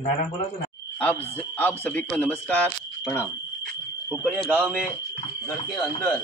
नारायण बोला तो ना आप आप सभी को नमस्कार प्रणाम। कुकरिया गाँव में घर के अंदर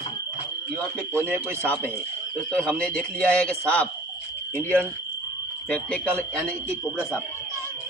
दीवार के कोने में कोई सांप है। दोस्तों हमने देख लिया है कि सांप इंडियन प्रैक्टिकल यानी कि कोबरा सांप।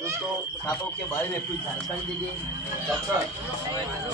दोस्तों सांपों के बारे में कुछ जानकारी दीजिए। तब तक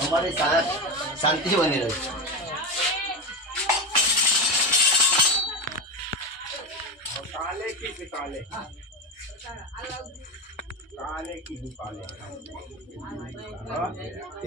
हमारे साथ शांति बने रहे। काले की काले काले की भी काले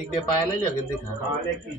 एक बे पायाला लागेल ते खा काले की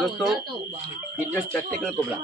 दोस्तों कोबरा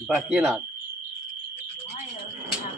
बाकी ना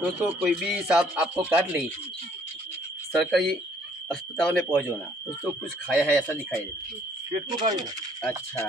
दोस्तों कोई भी साहब आपको काट ले सरकारी अस्पताल में पहुंचो ना दोस्तों कुछ खाया है ऐसा दिखाई देना तो अच्छा।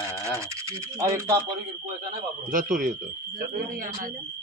अब एक बाप और ऐसा ना बाबू। जतुरी तो। जतुरी?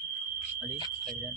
Ali, Kailan.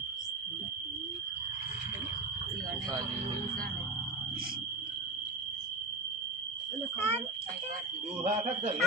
Bukali. Duha ka dal.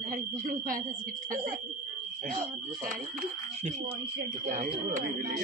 Nari bolu bata chitta. क्या अभी भी ले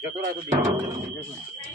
क्या तो रहा तो देखो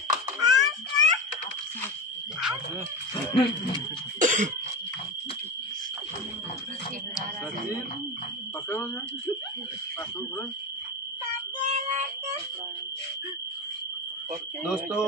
दोस्तों,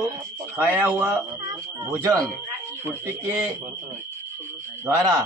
खाया हुआ भोजन कुर्ती के द्वारा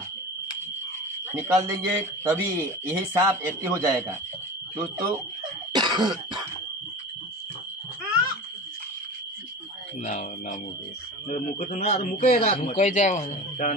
निकाल देंगे, तभी यही सांप एक्टिव हो जाएगा। दोस्तों ના ના મૂકે. મૂકે તો ના મૂકે રાત મૂકે જાવ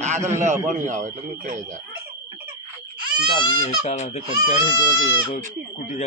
આગળ લ બની આવે એટલે મૂકે જા જાય ચાલા તો કંટાળી ગયો છે તો કુટી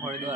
ફોડી દો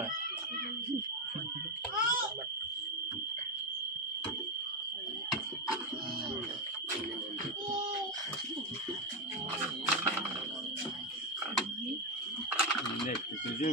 तो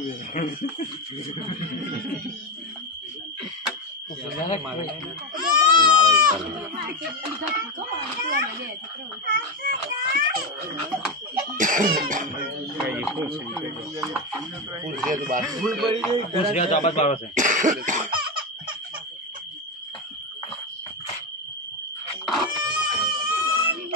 बात बार से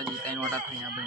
अच्छा जी का इन्वर्टर था यहाँ पे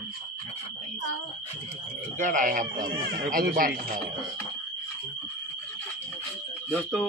गड़ आया आपका दोस्तों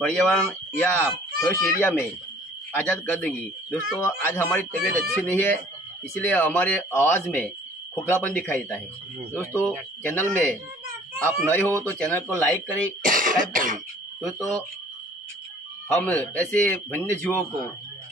पर्यावरण या फ्रेश एरिया में आज़ाद कर देंगी। दोस्तों आज हमारी तबीयत अच्छी नहीं है इसलिए हमारे आवाज़ में खोखलापन दिखाई देता है। दोस्तों चैनल में आप नए हो तो चैनल को लाइक करें सब्सक्राइब करें। दोस्तों हम ऐसे वन्य जीवों को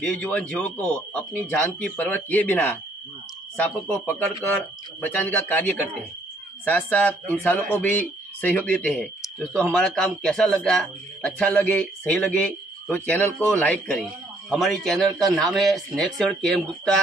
बेजुबान जीवों को अपनी जान की परवाह किए बिना सांपों को पकड़कर बचाने का कार्य करते हैं। साथ साथ इंसानों को भी सहयोग देते हैं। दोस्तों, हमारा काम कैसा लगा? अच्छा लगे? सही लगे? तो चैनल को लाइक करें। हमारी चैनल का नाम है स्नैक्स और के एम गुप्ता।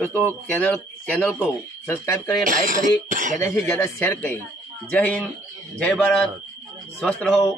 दोस्तों, चैनल चैनल को सब्सक्राइब करें, लाइक करें, ज़्यादा से ज़्यादा शेयर करें। जय हिंद, जय भारत। स्वस्थ रहो,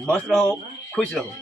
मस्त रहो, खुश रहो।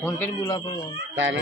फ़ोन कर बुला पर ताले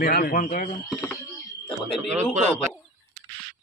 मेरा फ़ोन कर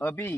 अभी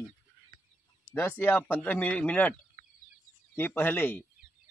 दस या पंद्रह मिनट के पहले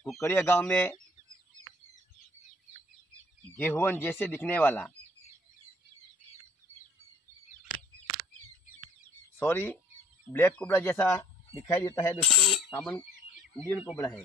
कुकड़िया गाँव में गेहूँ जैसे दिखने वाला। सॉरी ब्लैक कोबरा जैसा दिखाई देता है दोस्तों सामान इंडियन कोबरा है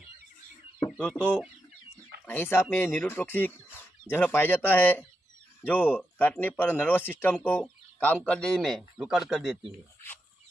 दोस्तों यही साहब में न्यूरोटॉक्सिक जहर पाया जाता है, जो काटने पर नर्वस सिस्टम को काम करने में रुकावट कर देती है।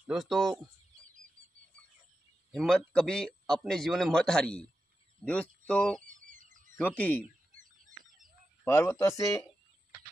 दोस्तों, हिम्मत कभी अपने जीवन में मत हारिए। दोस्तों, क्योंकि पर्वत से,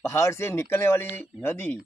पहाड़ से निकलने वाली नदी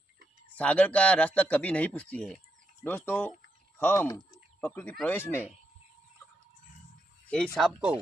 सागर का रास्ता कभी नहीं पूछती है। दोस्तों, हम प्रकृति प्रवेश में यही सांप को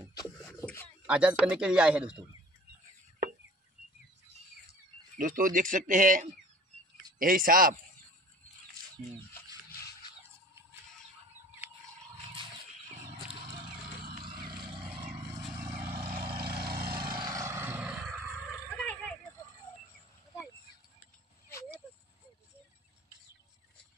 आज़ाद करने के लिए आए हैं दोस्तों। दोस्तों देख सकते हैं यही सांप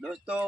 दोस्तों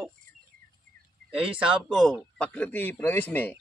यही सांप को प्रकृति प्रवेश में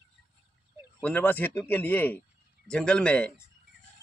पुनर्वास हेतु के लिए जंगल में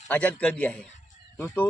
आज़ाद कर दिया है। दोस्तों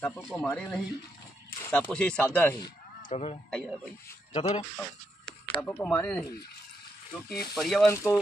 सांपों को मारे नहीं सांपों से सावधान रहिए आइए भाई। सांपों को मारे नहीं क्योंकि तो पर्यावरण को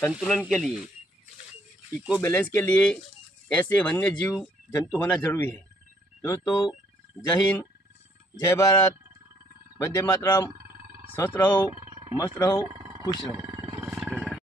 संतुलन के लिए इको बैलेंस के लिए ऐसे वन्य जीव जंतु होना ज़रूरी है। दोस्तों जय हिंद जय भारत। वंदे मातरम स्वस्थ रहो मस्त रहो खुश रहो